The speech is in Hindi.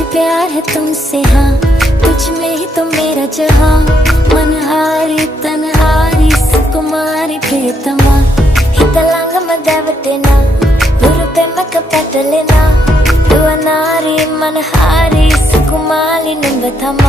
कुछ प्यार है तुमसे हाँ। तुझ में ही तो मेरा जहाँ। मनहारी, तनहारी, सुकुमारी, प्रियतमा। हितलांग मदावतेना ಹುರುಪೆಮ್ಮಕ್ಕ ಪಟಲೆನ ಯುವನಾರಿ ಮನಹಾರಿ ಸುಕುಮಾಲಿ ನಿಂಬತಮ್ಮ